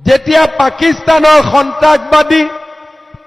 যেতিয়া পাকিস্তানৰ সন্ত্ৰাসবাদী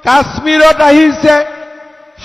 কাশ্মীৰত আহিছে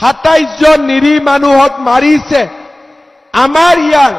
সাতাইশজন নিৰীহ মানুহক মাৰিছে, আমাৰ ইয়াৰ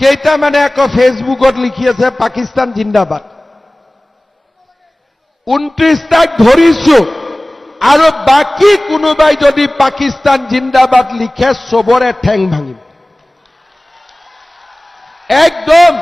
কেইটামানে আকৌ ফেচবুকত লিখি আছে, পাকিস্তান জিন্দাবাদ। ঊনত্ৰিশ তাক ধৰিছো, আৰু বাকী কোনোবাই যদি পাকিস্তান জিন্দাবাদ লিখে, চবৰে ঠেং ভাঙিম একদম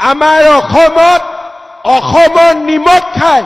আমাৰ অসমত অসমৰ নিমখ খাই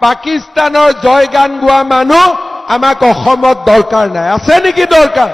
পাকিস্তানৰ জয়গান গোৱা মানুহ আমাক অসমত দৰকাৰ নাই। আছে নেকি দৰকাৰ?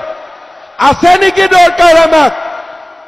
আছে নেকি দৰকাৰ আমাক?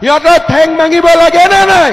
সিহঁতৰ ঠেং ভাঙিব লাগে নে নাই?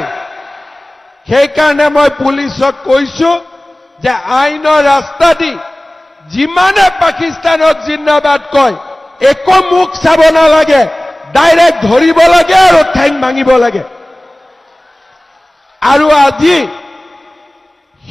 সেইকাৰণে মই পুলিচক কৈছো যে আইনৰ ৰাস্তা দি যিমানে পাকিস্তানক জিন্দাবাদ কয়, একো মুখ চাব নালাগে। ডাইৰেক্ট ধৰিব লাগে আৰু ঠেং ভাঙিব লাগে। আৰু আজি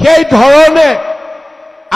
সেই ধৰণে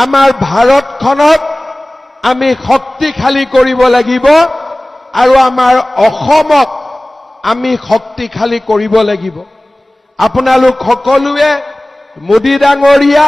আমাৰ ভাৰতখনক আমি শক্তিশালী কৰিব লাগিব আৰু আমাৰ অসমক আমি শক্তিশালী কৰিব লাগিব। আপোনালোক সকলোৱে মোদী ডাঙৰীয়া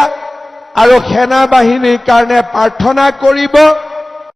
আৰু সেনা বাহিনীৰ কাৰণে প্ৰাৰ্থনা কৰিব।